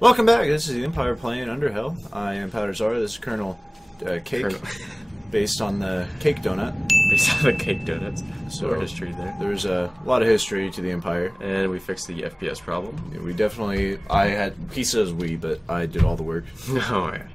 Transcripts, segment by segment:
Welcome back. This is the Empire playing Underhell. I am Powder Zara. This is Colonel uh, Cake, Colonel. based on the cake donut. Based on the cake donuts. So- So history there. There's a lot of history to the Empire. And we fixed the FPS problem. We definitely, I had pieces we, but I did all the work. Oh yeah.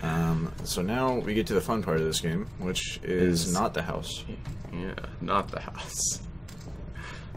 Um, so now we get to the fun part of this game, which is Is- not the house. Yeah, not the house.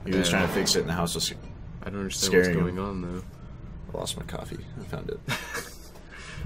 He was trying to fix it, and the house was. I don't understand what's him. going on though. I lost my coffee. I found it.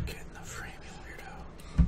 Get in the frame, you weirdo.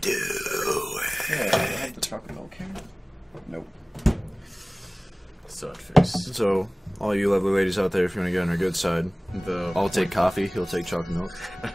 Do it. chocolate milk here? Nope. Sod face. So, all you lovely ladies out there, if you want to get on our good side, The I'll take coffee. He'll take chocolate milk.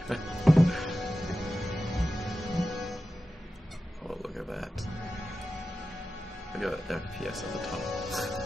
Oh look at that. Look at that FPS at the top.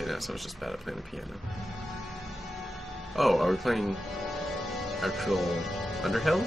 Okay, now someone's just bad at playing the piano. Oh, are we playing actual Underhell?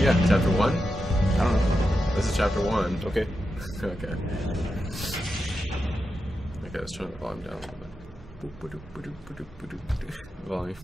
Yeah. Chapter one? I don't know. This is chapter one. Okay. okay. Okay, let's turn the volume down a little bit. Volume.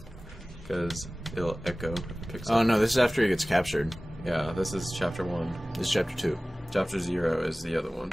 Because it'll echo if it picks Oh no, this is after he gets captured. Yeah, this is chapter one. This is chapter two. Chapter zero is the other one.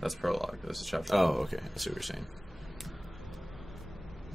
That's prologue. This is chapter Oh, okay. I see what you're saying.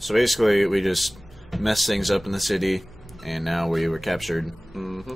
So basically, we just messed things up in the city, and now we were captured. Mm-hmm.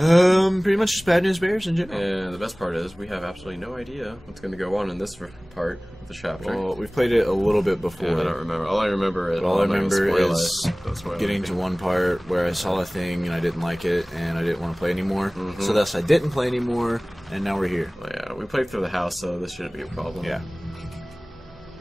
Um, pretty much just bad news bears in general. And the best part is we have absolutely no idea what's going to go on in this part of the chapter. Well, we've played it a little bit before. Yeah, I don't remember. All I remember is all I I'm not gonna remember is getting to one part where I saw a thing and I didn't like it and I didn't want to play anymore. Mhm. So thus I didn't play anymore, and now we're here. Oh, yeah, we played through the house, so this shouldn't be a problem. Yeah.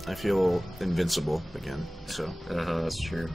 I feel invincible again. So Uh huh. That's true.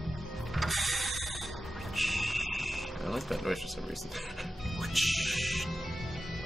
I like that noise for some reason.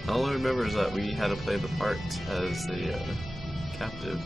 All I remember is that we had to play the part as the uh, captive.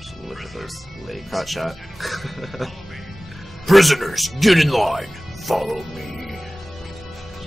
Just look at those legs. hot shot. Prisoners, get in line. Follow me.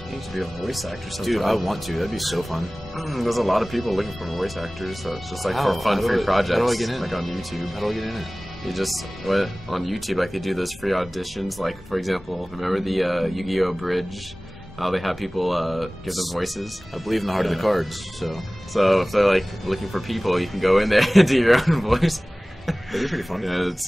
You need to be a voice actor sometime. Dude, I want to. That'd be so fun. Mm, There's a lot of people looking for voice actors, so it's just like How? for fun free I- projects. how do I get in? Like on YouTube. How do I get in it? You just what on YouTube, like they do those free auditions. Like for example, remember the uh, Yu-Gi-Oh bridge? How they have people uh, give them voices. I believe in the heart of the cards, so So if they're like looking for people, you can go in there and do your own voice. that'd be pretty fun. Yeah, it's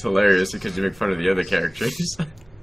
hilarious because you make fun of the other characters.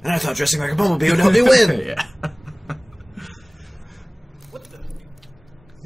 And I thought dressing like a bumblebee would help me win. yeah.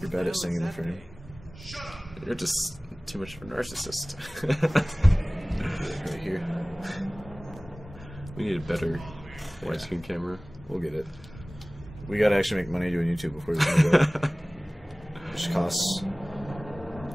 You're bad at singing in frame. You're just too much of a narcissist. Right here. we need a better widescreen camera. We'll get it. We gotta actually make money doing YouTube before we goes. Which costs.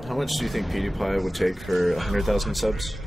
How much do you think PewDiePie would take for 100,000 subs?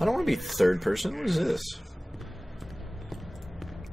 I don't want to be third person. What is this?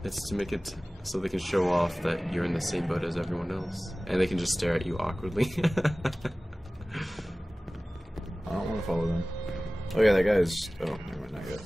It's to make it so they can show off that you're in the same boat as everyone else, and they can just stare at you awkwardly. I don't want to follow them. Oh yeah, that guy's. Oh, never mind, not yet.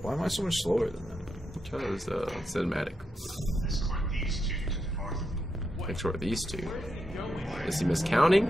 Why am I so much slower than them? because uh, cinematic. Make sure these two. Is he miscounting?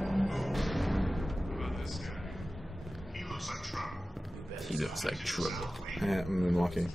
He looks like trouble. Eh, I'm moonwalking.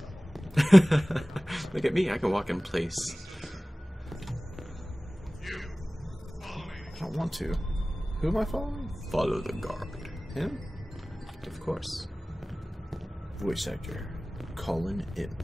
Look at me, I can walk in place. I don't want to. Who am I following? Follow the guard. Him? Of course. Voice actor. Colin Imp.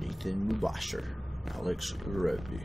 Nathan Mubasher. Alex Reddy.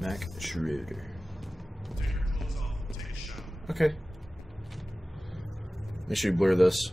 Mac Schroeder. Okay. Make sure you blur this.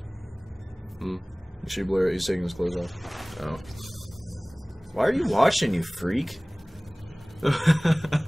Hmm. You blur it. He's taking his clothes off. Oh. Why are you watching, you freak? Gotta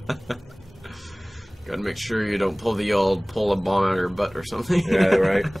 make sure you don't pull the old pull a bomb out of your butt or something. Yeah, right.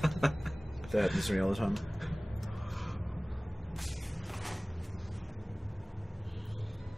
That happens to me all the time.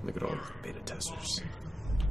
Look at all the beta testers.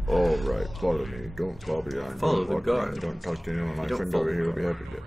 All right, follow me. Don't fall behind. Follow Don't the guard. Don't talk to anyone. My friend over here will be happy to.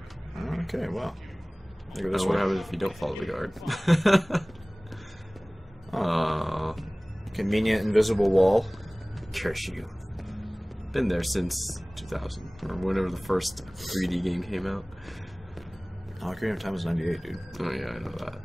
Okay, well. At That's what happens if you don't follow the guard. Oh. Uh, Aww. Convenient invisible wall. Curse you. been there since 2000 or whenever the first 3D game came out. Oh, Ocarina of Time was 98, dude. Oh yeah, I know that.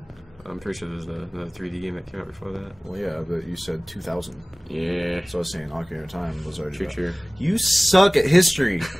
I'm pretty sure there's a, another 3D game that came out before that. Well, yeah, but you said 2000. Yeah. So I was saying Ocarina of Time was already. True, about- true. You suck at history.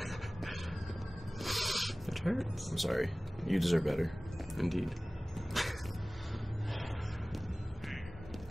It hurts. I'm sorry. You deserve better. Indeed.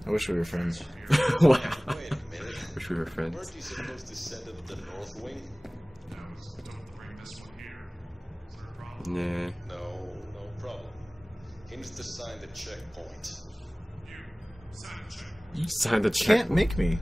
I wish we were friends. wow. Wait a minute. Wish we were friends. Weren't you supposed to send it to the North Wing? Don't bring this one here. Is there a problem? Nah. No, no problem. He needs to sign the checkpoint. You sign a check. You signed the check. Can't make me.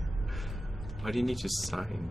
Why do you need to sign?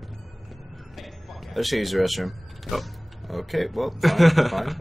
I just use the restroom. Oh. Okay, well, fine, fine.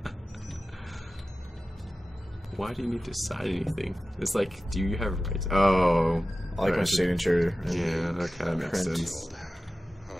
Why do you need to sign anything? It's like, do you have rights? Oh. I like my signature. and- Yeah, that kind of makes Print. sense. Huh.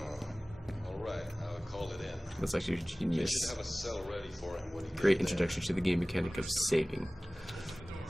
Alright, I'll call it in. That's actually They genius. should have a cell ready for him when he gets Great introduction to the game mechanic of saving.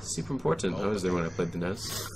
Super important. I was there when I played the NES.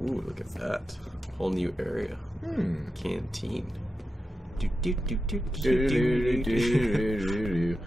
Ooh, look at that. Whole new area. Hmm. Canteen.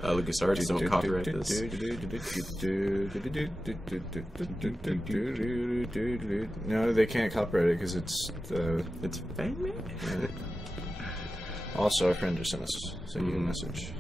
Uh, LucasArts, don't copyright this. No, they can't copyright it because it's uh, It's made? also our friend just sent us sent you a Mhm. message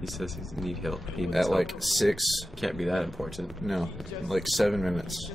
He says he need help. He needs at help. like six Can't be that important. no like seven minutes.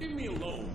Leave me alone,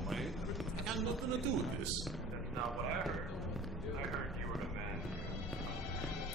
nothing to do with this. That's not what I heard. I heard you were the man.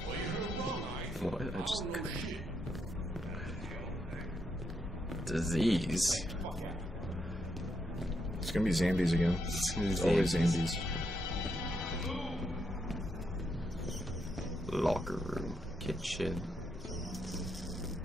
Well, you heard wrong, I What? I just don't know shit. disease. It's gonna be zombies again. It's always zombies. Locker room, kitchen.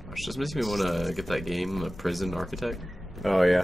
Gosh, this makes me want to get that game, the Prison Architect, Oh yeah.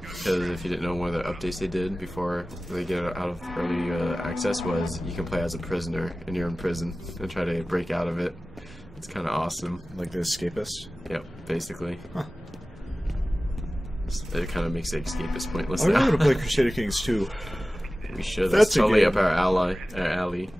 Because if you didn't know, one of the updates they did before they get out of early uh, access was you can play as a prisoner and you're in prison and try to break out of it. It's kind of awesome. Like the escapist. Yep, basically. Huh. It kind of makes the escapist pointless I want to play Crusader Kings 2. we should. That's That's a totally up our ally, our alley.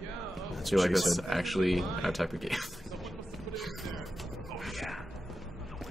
I feel like she that's said. actually our type of game.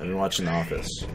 I've been watching The Office.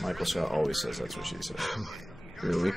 Michael Scott always says that's what she said. Really?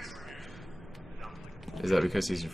Is that because he's?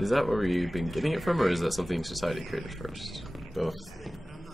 Is that where you've been getting it from, or is that something society created first? Both.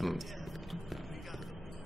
Hmm.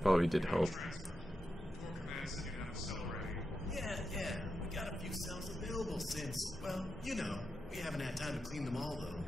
Probably did help. Command said you have a cell ready. Yeah, yeah, we got a few cells available since, well, you know, we haven't had time to clean them all, though.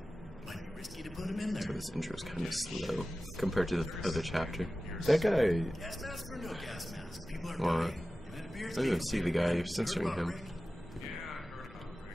Might be risky to put them in there. So this intro is kind of slow compared to the other chapter. That guy. Gas mask or no gas mask? People are What? dying. and it appears I don't even see the guy. You're censoring him.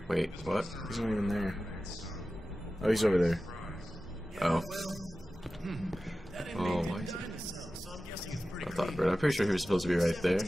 Wait, what? He's not even there. Oh, he's over there. Oh, Well, hmm, that inmate Oh, didn't why is die in the cell, so I'm guessing it's pretty I thought, clean. I'm pretty sure he was supposed to be right there.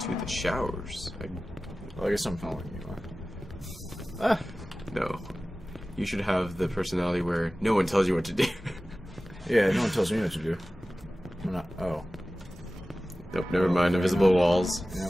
To the showers. I, Well, I guess I'm following you. Huh? Ah! no, you should have the personality where no one tells you what to do. Yeah, no one tells me what to do. I'm not. Oh. nope, never Oh, mind. Invisible enough. walls. Yeah.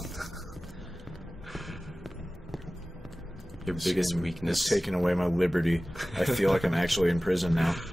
Your This biggest game weakness. is taking away my liberty. I feel like I'm actually in prison now.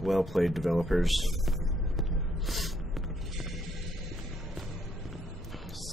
Well played, developers.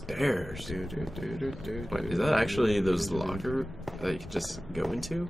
Stairs. Wait, is that actually those locker that you could just go into?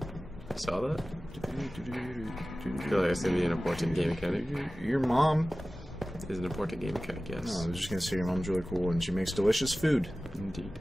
I saw that. I feel like it's gonna be an important game mechanic. Your mom. Is an important game mechanic, No, yes. I was just gonna say your mom's really cool and she makes delicious food. Indeed.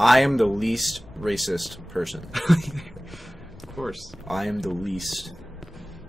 I am the least racist person. of course. I am the least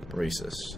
racist.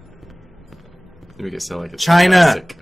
You make it sound like it's China!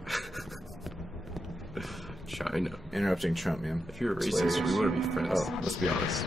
China. Interrupting Trump, man. If you're a It's racist, we wouldn't be friends. Oh. Let's be honest.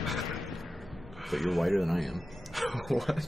But you're whiter than I am. what? Well,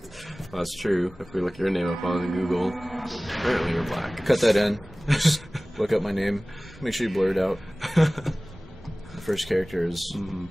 that's true. If we look your name up on Google, apparently you're black. Cut that in. Just look up my name. Make sure you blur it out. The first character is. Mhm.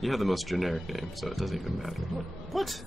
You have the most generic name, so it doesn't even matter. What? What?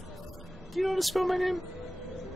Do you know how to spell my name?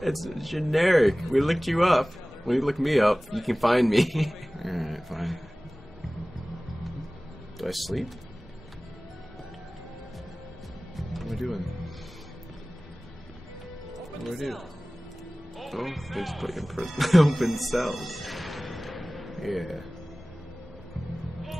It's generic. We looked you up. When you look me up, you can find me. Alright, fine. Do I sleep? What am I doing? What do I do? oh, they just put you in prison. Open cells. Yeah.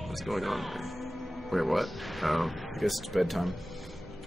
What's going on? Wait, what? Oh, I guess it's bedtime.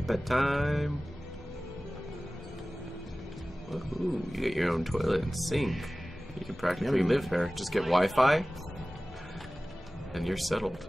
bedtime. Ooh, you get your own toilet and sink. You can practically Yummy. live here. Just get Wi-Fi, and you're settled.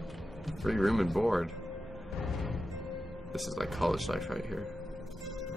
Free room and board. This is like college life right here.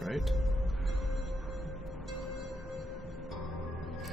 Right?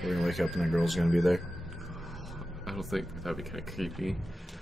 We're gonna wake up and the girl's gonna be there. I don't think that'd be kind of creepy.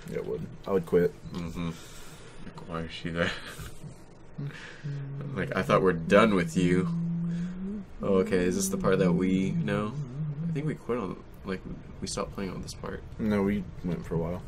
Yeah, it would. I would quit. Mm-hmm. Like, why is she there? like, I thought we're done with you. Oh, okay. Is this the part that we know? I think we quit on. Like, we stopped playing on this part. No, we went for a while.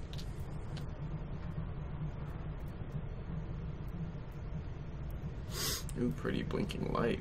Ooh, pretty blinking light.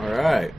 Alright.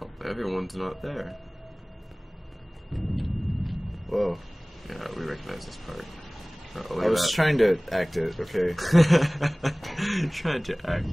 Oh, everyone's not there. Whoa. Yeah, we recognize this part. Oh, I was trying to act it, okay. trying. to act.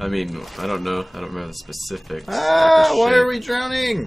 I mean, I don't know. I don't remember the specifics. Ah, of why the are we drowning?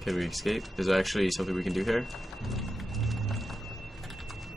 Can we escape? Is there actually something we can do here?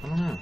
I don't know.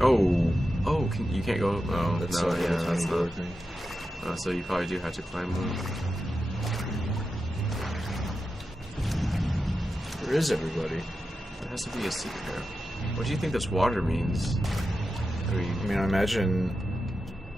Oh, oh, can, you can't go. Oh, That's no, yeah, that's not not. thing. Uh, so you probably do have to climb one. Where is everybody? Has to be a secret. What do you think this water means? I mean, I mean, I imagine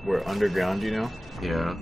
we're underground, you know? yeah.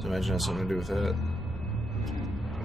So imagine it has something to do with that.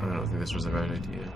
I don't think this was the right idea.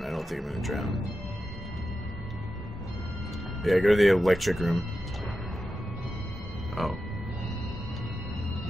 I, I don't think I'm gonna drown. Yeah, go to the electric room. Oh,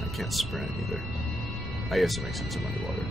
I can't sprint either. I guess it makes sense I'm underwater.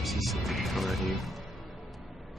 I see something coming at you.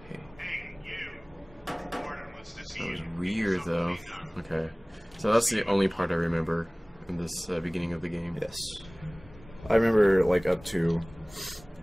Hey, Hey, you. Warden wants to see that was weird though. Okay, so that's the only part I remember in this uh, beginning of the game. Yes. I remember, like, up to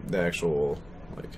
the actual, like,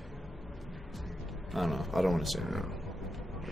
I don't know. I don't want to say that.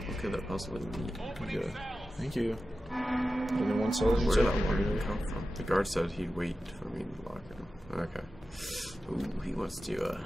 What could that possibly mean? Yeah. Thank you. Only one solid Where did that water come from? The guard said he'd wait for me in the locker room. Okay. Ooh, he wants to, uh...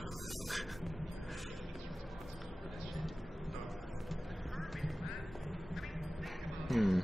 Hmm.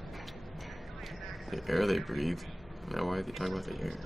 the air they breathe. Now, why are they talking about the air?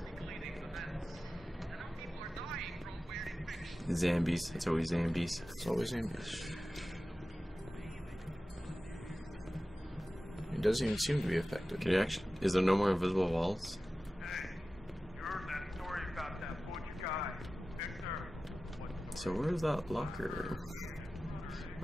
Zambies. It's always Zambies. It's always ambush. It doesn't even seem to be affected. Can you actually... Is there no more invisible walls? You heard that story about that butch guy, Victor? What So where's that locker?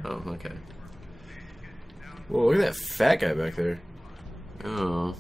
Oh, okay. Whoa, look at that fat guy back there. Oh.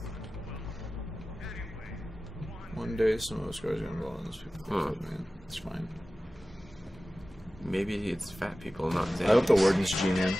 One day, some of those guys are gonna roll on those people. Huh. Man, it's fine. Maybe it's fat people, not I hope the Zambies. warden's G-Man.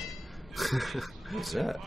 What's that guy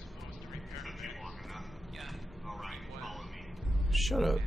supposed to repair the thing long enough? Yeah. All right, follow me. Shut up.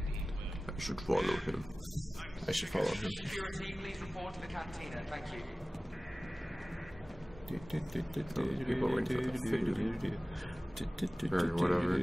I should follow him. I should follow him. Security, please report to the cantina. Thank you. People waiting for the Or whatever.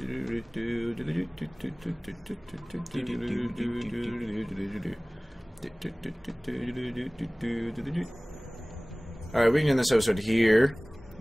Alright, we can end this episode here.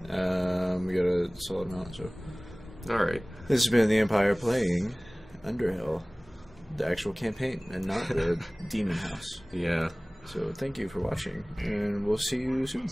Um, we got a solid amount, so. Alright. This has been the Empire playing Underhell, the actual campaign, and not the Demon House. Yeah. So thank you for watching, and we'll see you soon.